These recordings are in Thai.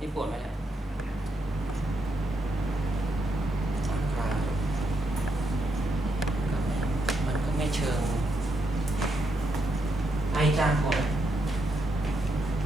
นี่ปวดไหมเนี่ยผ่อนคลายก็ไม่มันก็ไม่เชิงไอจามปวดไหม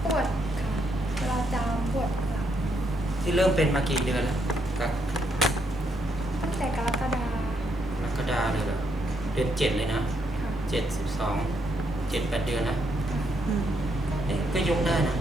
ปวดค่ะเวลาจามปวดหลังที่เริ่มเป็นมากี่เดือนแล้วกับตั้งแต่กรกฎากรกฎาเลยเหรอเดือนเจ็ดเลยนะค่ะ เจ็ดสิบสองเจ็ดแปดเดือนนะอืมเอ๊ะก็ยกได้นะ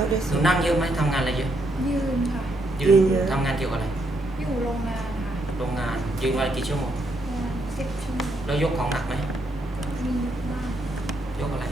ค่ะแล้วได้หสูนูงนั่งเยอะไหมทำงานอะไรเยอะยืนค่ะ ยืยืนนเยอะ ทำงานเกี่ยวกับอะไรอยู่โรงงานค่ะโรงงานยืนวันละกี่ชั่วโมงประมาณสิบชั่วโมงแล้วยกของหนักไหมก็มีบ้างยกอะไร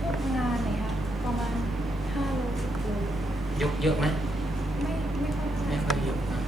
พวกงานเนี่ยค่ะประมาณห้าโลสิบโลยกเยอะไหมไม่ไม่ค่อยเท่าไหไม่ร่ค่อยยกนะ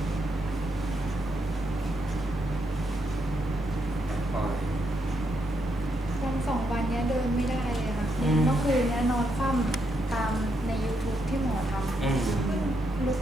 ปล่อย วันสองวันเนี้ยเดินไม่ได้เลยค่ะอืม เมื่อคืนเนี้ยนอนคว่ำตามใน YouTube ที่หมอทำ อืม เพิ่งลุก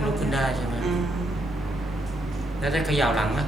ขึ้นได้ยกลุกขึ้นได้ใช่ไหมอืมแล้วได้เขย่าหลังไหม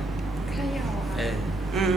เขย่าเอค่ะออืม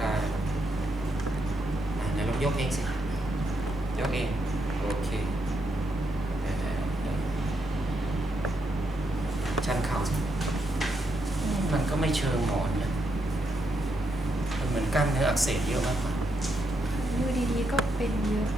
กายอะเดี๋ยวเรายกเองสิ ยกเอง โอเคได้ได้ได้ชันเข่าสิมันก็ไม่เชิงหมอนนะมันเหมือนกล้ามเนื้ออักเสบเยอะมากกว่าอยู่ดีๆก็เป็นเยอะ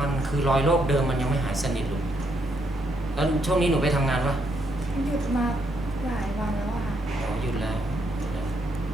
มันคือรอยโรคเดิมมันยังไม่หายสนิทหรอก แล้วช่วงนี้หนูไปทำงานวะหยุดมาหลายวันแล้วอะค่ะอ๋อหยุดแล้วหยุดแล้ว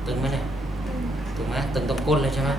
ตึงไหมเนี่ยตึงค่ะถูกไหมตึงตรงก้นเลยใช่ไหม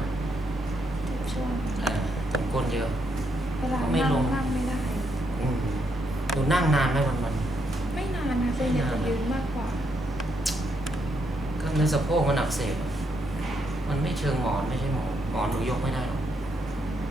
เจ็บช่วงอ่าตรงก้นเยอะ เวลาไม่นั่งลงนั่งไม่ได้ อืมหนูนั่งนานไหมวันวันไม่นานนะส่วนใหญ่จะยืนมากกว่า ๆกล้ามเนื้อสะโพกมันอักเสบอะมันไม่เชิงหมอนไม่ใช่หมอนหมอนหนูยกไม่ได้หรอก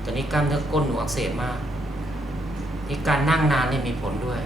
ตอนนี้กล้ามเนื้อก้นหนูอักเสบมาก อีกการนั่งนานเนี่ยมีผลด้วย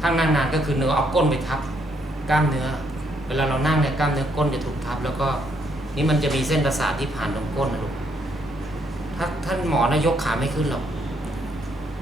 ถ้านั่งนานก็คือเนื้อเอาก้นไปทับกล้ามเนื้อ เวลาเรานั่งเนี่ยกล้ามเนื้อก้นจะถูกทับ แล้วก็นี่มันจะมีเส้นประสาทที่ผ่านตรงก้นนะลูกถ้าท่านหมอนะยกขาไม่ขึ้นหรอก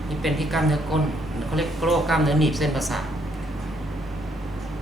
นี่เป็นที่กล้ามเนื้อก้นเขาเรียกโรคกล้ามเนื้อหนีบเส้นประสาท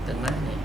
ตึงไหมเนี่ย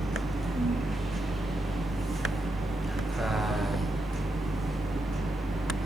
คลาย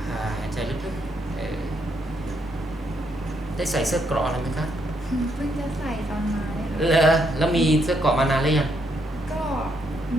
คลายหายใจลึกๆเออ ได้ใส่เสื้อเกราะอะไรไหมคะเพิ่งจะใส่ตอนมาเลยค่ะเหรอแล้วมีเสื้อเกราะมานานหรือยังก็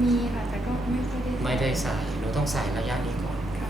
มีค่ะแต่ก็ไม่ค่อยได้ไม่ได้ใส่หนูต้องใส่ระยะนี้ก่อนค่ะ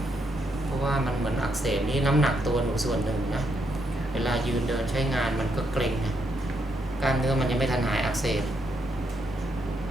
เพราะว่ามันเหมือนอักเสบนี่น้ำหนักตัวหนูส่วนหนึ่งนะเวลายืนเดินใช้งานมันก็เกร็งนะกล้ามเนื้อมันยังไม่ทันหายอักเสบ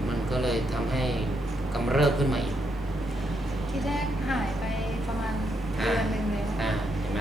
มันก็เลยทำให้กำเริบขึ้นมาอีก ที่แรกหายไปประมาณเดือนหนึ่งเลยค่ะอ่าเห็นไหม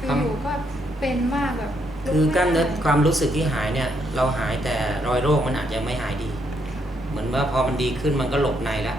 คืออยู่ก็ เป็นมากแบบลุคือกล้ามเนื้อไได้ความรู้สึกที่หายเนี่ย เราหายแต่รอยโรคมันอาจจะไม่หายดี เหมือนว่าพอมันดีขึ้นมันก็หลบในแล้ว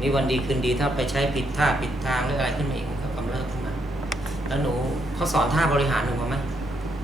นี่วันดีคืนดีถ้าไปใช้ผิดท่าผิดทางหรืออะไรขึ้นมาอีกมันก็กำเริบขึ้นมาแล้วหนูเขาสอนท่าบริหารหนูมาไหม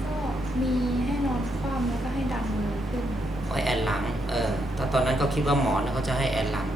ก็มีให้นอนคว่ำแล้วก็ให้ดันมือขึ้นไว้แอนหลังเออถ้าตอนนั้นก็คิดว่าหมอนเขาจะให้แอนหลัง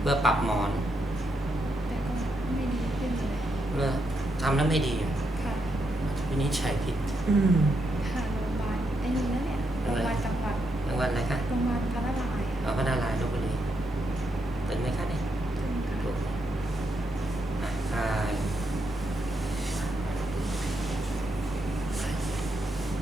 เพื่อปรับหมอนแต่ก็ไม่ดีขึ้นเลยเพื่อทำแล้วไม่ดีอะค่ะ วินิจฉัยผิดอืมค่ะโรงพยาบาลไอ้นี่นะเนี่ยโรงพยาบาลจังหวัดรางวัลอะไรคะโรงพยาบาลพระนารายณ์เราพระนารายณ์ลบบุรีเป็นไหมคะเนี่ยขึ้นค่ะถูกอะคลาย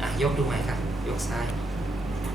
อะยกดูใหม่ครับยกซ้าย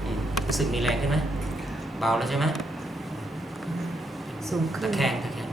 อืมรู้สึกมีแรงขึ้นไหมเบาแล้วใช่ไหมสูงขึ้ตะนแคงตะแคง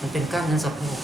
มันเป็นกล้ามเนื้อสะโพก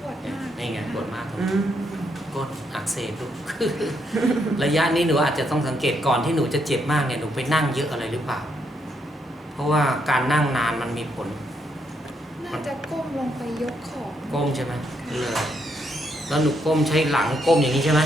ปวดมาก นี่ไงปวดมา กอืมก้นอักเสบลูกระยะนี้หนูอาจจะต้องสังเกตก่อนที่หนูจะเจ็บมากเนี่ยหนูไปนั่งเยอะอะไรหรือเปล่า เพราะว่าการนั่งนานมันมีผลน่าจะก้มลงไปยกของ ก้มใช่ไหมเลยแล้วหนูก้มใช้หลังก้มอย่างนี้ใช่ไหม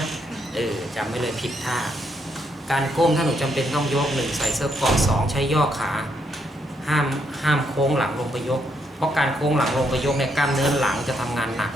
เออจำไว้เลยผิดท่า การก้มถ้าหนูจำเป็นต้องยกหนึ่งใส่เสื้อเกราะสองใช้ย่อขา ห้ามห้ามโค้งหลังลงไปยก เพราะการโค้งหลังลงไปยกเนี่ยกล้ามเนื้อหลังจะทำงานหนัก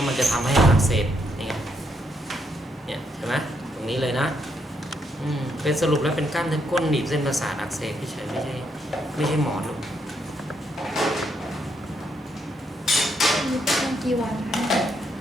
แล้วมันจะทำให้อักเสบนี่ไงเนี่ยเห็นไหมตรงนี้เลยนะอืมเป็นสรุปแล้วเป็นกล้ามเนื้อก้นหนีบเส้นประสาทอักเสบเฉยๆไม่ใช่ไม่ใช่หมอนลูกมีเป็นกี่วันคะ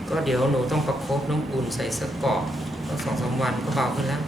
ก็เดี๋ยวหนูต้องประคบน้ำอุ่นใส่เสื้อเกราะแล้วสองสามวันก็เบาขึ้นแล้ว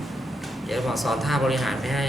เดี๋ยวหมอสอนท่าบริหารไปให้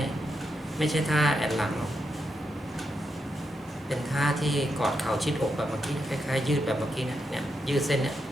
ไม่ใช่ท่าแอนหลังหรอกเเป็นท่าที่กอดเข่าชิดอกแบบเมื่อกี้คล้ายๆยืดแบบเมื่อกี้เนะเนี่ยยืดเส้นเนี่ยมัน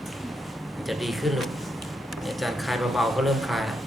จะดีขึ้นลูกเนี่ยอาจารย์คลายเบาๆก็เริ่มคลายแล้ว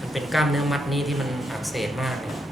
มันเป็นกล้ามเนื้อมัดนี้ที่มันอักเสบมากเนี่ย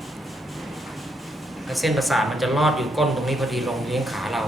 แล้วเส้นประสาทมันจะลอดอยู่ก้นตรงนี้พอดีลงเลี้ยงขาเรา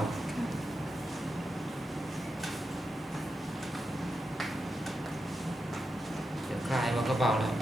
เดี๋ยวคลายมันก็เบาแล้ว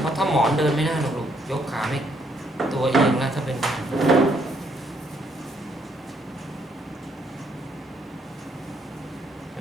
เพราะถ้าหมอนเดินไม่ได้หรอกลูกยกขาไม่ตัวเองแล้วถ้าเป็น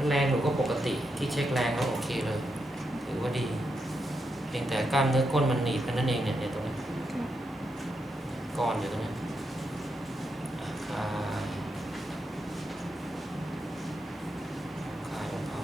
แรงหนูก็ปกติที่เช็คแรงก็โอเคเลย ถือว่าดี เพียงแต่กล้ามเนื้อก้นมันหนีบแค่นั้นเองเนี่ยเนี่ยตรงนี้ค่ะก้อนอยู่ตรงนี้อะคลายคลายเบา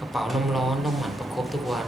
กระเป๋าน้ำร้อนต้องหมั่นประคบทุกวัน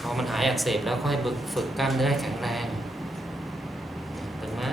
พอมันหายอักเสบแล้วค่อยฝึกกล้ามเนื้อให้แข็งแรงตึงไหม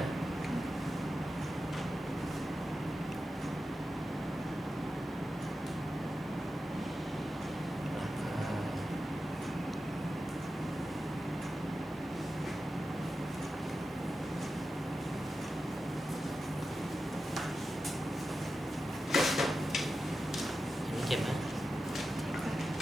อันนี้เจ็บไหม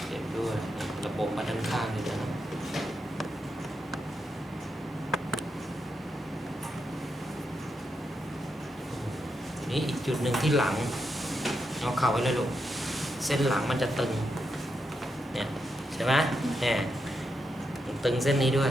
เจ็บด้วยนี่ระบบมาด้านข้างนี่ด้วยนะ ที นี้อีกจุดหนึ่งที่หลังเอาเข่าไว้เลยลูกเส้นหลังมันจะตึงเนี่ยใช่ไหมเนี่ยตึงเส้นนี้ด้วย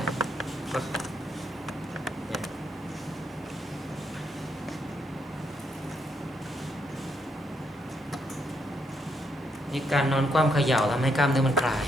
นี่การนอนคว่ำเขย่าทำให้กล้ามเนื้อมันคลาย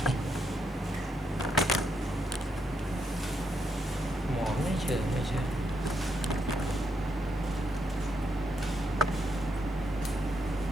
หมอไม่เชิงไม่ใช่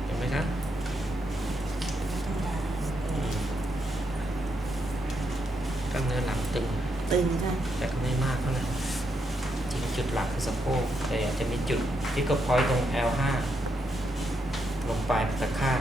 เห็นไหมครับกล้ามเนื้อหลังตึง ตึงจ้ะ แต่ก็ไม่มากเท่าไหร่จริงจุด หลักคือสะโพกแต่อาจจะมีจุดที่ก็พอยต์ตรง L5 ลงปลายตะคาด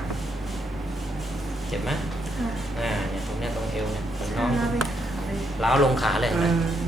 เจ็บไหมค่ะอ่าเนี่ยตรงเนี้ยตรงเอวเนี่ยเหมือนน้องลาไปขาเลยล้าวลงขาเลยเห็นไหมอืม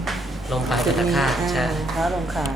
ลงปลายจุดตะนี้คาดอ่าใช่เท้าลงขา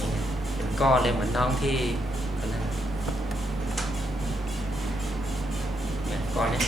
นี่ไงเป็นก้อนเลยเหมือนน้องที่คนนั้นเนี่ยก้อนเนี้ย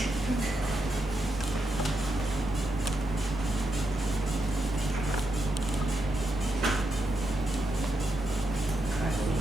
ขาตรงนี้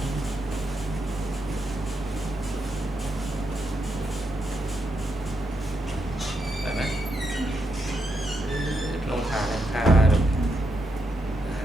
ไปไหมลงขาแล้วขาลงอ่า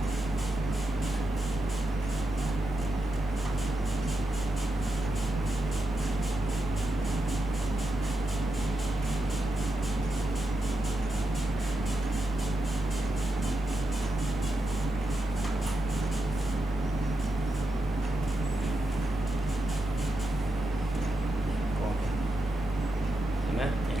เห็นไหมเนี่ย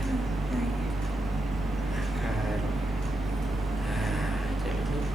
อ่าอ่าเจ็บลึก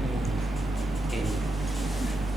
อืมเก่ง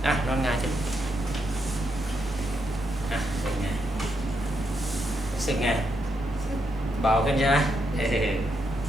อะนอนงายเสร็จอะเป็นไงรู้สึกไง เบาขึ้นใช่ไหมเออ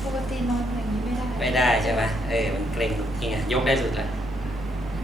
ปกตินอนอย่างนี้ไม่ได้ ไม่ได้ใช่ไหมเออ มันเกร็งนี่ไงยกได้สุดแล้ว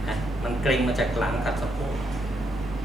อะมันเกร็งมาจากหลังกับสะโพก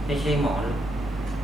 ไม่ใช่หมอน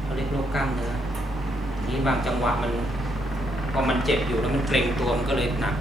เขาเรียกโรคกล้ามเนื้อนี่บางจังหวะมันพอมันเจ็บอยู่แล้วมันเกร็งตัวมันก็เลยหนัก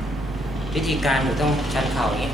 วิธีการหนูต้องชันเข่าอย่างนี้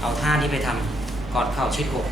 เอาท่านี้ไปทำกอดเข่าชิดอก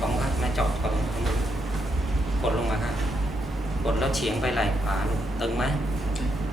สองข้างแม่เจาะกอดลงข้างบนกดลงมาครับกดแล้วเฉียงไปไหล่ขวาลูกตึงไหม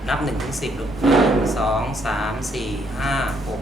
นับหนึ่งถึงสิบลูกหนึ่งสองสามสี่ห้าหก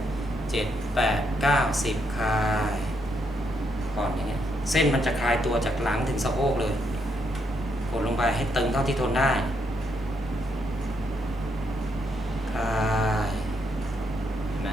เจ็ดแปดเก้าสิบคลายก่อนอย่างเงี้ยเส้นมันจะคลายตัวจากหลังถึงสะโพกเลย กดลงไปให้ตึงเท่าที่ทนได้คลายเห็นไหม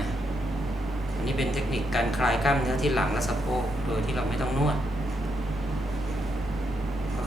อันนี้เป็นเทคนิคการคลายกล้ามเนื้อที่หลังและสะโพกโดยที่เราไม่ต้องนวด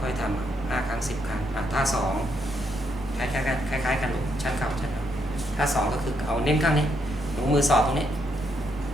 ค่ทำห้าครั้งสิบครั้งอะท่าสองคล้ายๆกันคล้ายๆกันลูกชันเข่าชันเข่าท่าสองก็คือเอาเน้นข้างนี้หนูมือสอดตรงนี้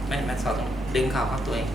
ไม่ไม่สอดตรงนี้ดึงเข่าเข้าตัวเอง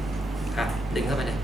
ครับดึงเข้าไปเลย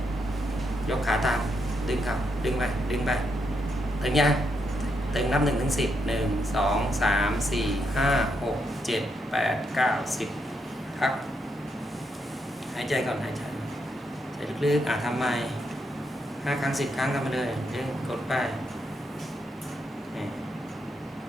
ยกขาตามดึงเข่าดึงไปดึงไปถึงยังตึงนับหนึ่งถึงสิบหนึ่งสองสามสี่ห้าหกเจ็ดแปดเก้าสิบพักหายใจก่อนหายใจใจลึกๆอะทำใหม่ ห้าครั้งสิบครั้งทำไปเลยเร่งกดไป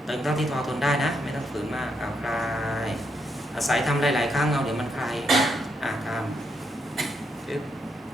ตึงเท่าที่ทอทนได้นะ ไม่ต้องฝืนมากเอาคลาย อาศัยทำหลาย ๆ ครั้งเอาเดี๋ยวมันคลายอะทำปึ๊บ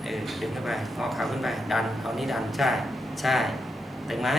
เออดึงขึ้นไปงอขาขึ้นไป ดันเอานี้ดันใช่ใช่ตึงไหม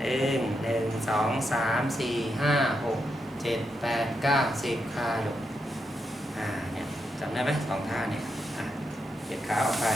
หนึ่งหนึ่งสองสามสี่ห้าหกเจ็ดแปดเก้าสิบคลายลงอ่าเนี่ยจำได้ไหมสองท่าเนี่ยอะเหยียดขาออกไป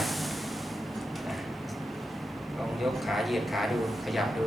ลองยกขาเหยียดขาดูขยับดู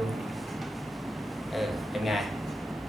เออ เป็นไง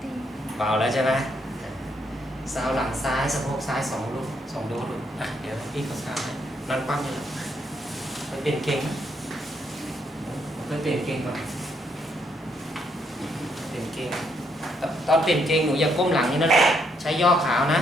ดีเบาแล้วใช่ไหมสาวหลังซ้ายสะโพกซ้ายสองลูกสองโดสลูกอะเดี๋ยวพี่เขาสาวให้นั่นปั้มอยู่แล้วไปเปลี่ยนเก่งนะไปเปลี่ยนเก่งก่อนเปลี่ยนเก่งตตอนเปลี่ยนเก่งหนูอย่าก้มหลังนี่นะลูกใช้ย่อขาวนะ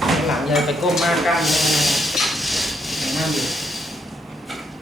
ข้างหลังอย่าไปก้มมากกล้ามเนื้อมันยังน่าอยู่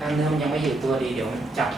กล้ามเนื้อมันยังไม่อยู่ตัวดีเดี๋ยวมันจับ